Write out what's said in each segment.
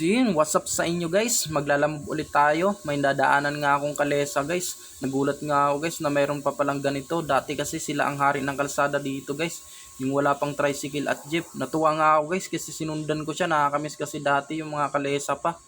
So yun, what's up sa inyo guys? Maglalamog ulit tayo. May dadaanan nga akong kalesa guys. Nagulat nga ako guys na mayroon pa palang ganito. Dati kasi sila ang hari ng kalsada dito guys. Yung wala pang tricycle at jeep. Natuwa nga ako guys kasi sinundan ko siya. Nakakamiss kasi dati yung mga kalesa pa.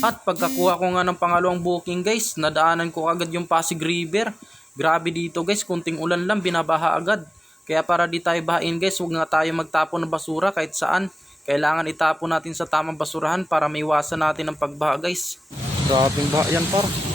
At pagkakuha ko nga ng pangalawang booking guys, nadaanan ko agad yung Pasig River. Grabe dito guys, kunting ulan lang, binabaha agad. Kaya para di tayo bahain guys, huwag nga tayo magtapon ng basura kahit saan. Kailangan itapon natin sa tamang basurahan para maiwasan natin ang pagbaha guys. Grabing baha yan par.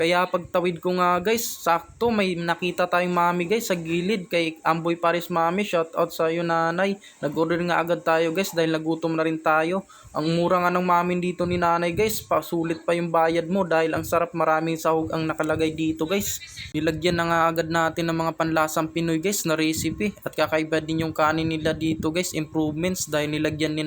Kaya pagtawid ko nga guys, sakto may nakita tayong mami guys sa gilid kay Amboy Paris Mami. Shout out sa iyo nanay. Nag-order nga agad tayo guys dahil nagutom na rin tayo. Ang mura nga ng mamin dito ni nanay guys. Pasulit pa yung bayad mo dahil ang sarap maraming sahog ang nakalagay dito guys. Nilagyan na nga agad natin ng mga panlasang Pinoy guys na recipe. At kakaiba din yung kanin nila dito guys. Improvements dahil nilagyan ni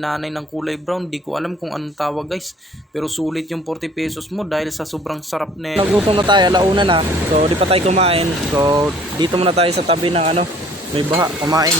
nanay ng kulay brown. Di ko alam kung anong tawag guys. Pero sulit yung 40 pesos mo dahil sa sobrang sarap na Nagutom na tayo, launa na. So di pa tayo kumain. So dito muna tayo sa tabi ng ano. May baha, kumain.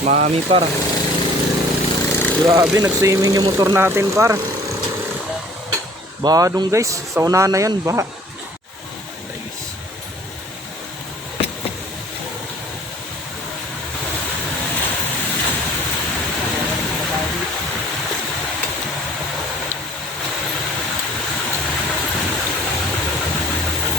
Mami par. Grabe, nag-swimming yung motor natin par. Baha dong guys. Sa una na yan, baha.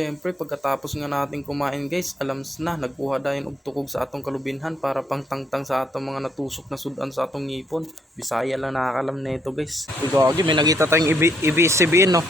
Siyempre, pagkatapos nga natin kumain guys, alams na, nagkuha dayon og tukog sa atong kalubinhan para pangtangtang sa atong mga natusok na sudan sa atong ngipon. Bisaya lang nakakalam na ito guys. Gagi, may nakita tayong ibi IBS-CBN no.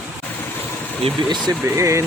IBS-CBN.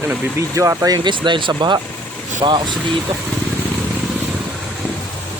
Yan, nagbibideo ata yan guys dahil sa baha. Baha dito.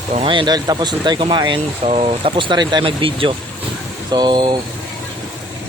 So ngayon dahil tapos na tayo kumain, so tapos na rin tayo mag-video. So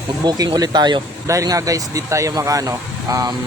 mag-booking ulit tayo. Dahil nga guys, di tayo makano, um,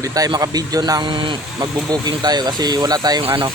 di tayo maka-video ng magbo-booking tayo kasi wala tayong ano,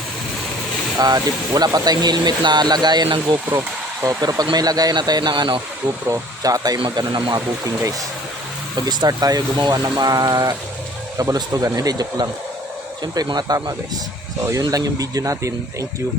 ah, di, wala pa tayong helmet na lagayan ng GoPro. So, pero pag may lagayan na tayo ng ano, GoPro, tsaka tayo mag ano ng mga booking guys. Pag-start tayo gumawa ng mga kabalustugan, hindi joke lang. Siyempre, mga tama guys. So, yun lang yung video natin. Thank you.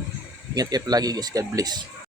Ingat kayo palagi guys. God bless.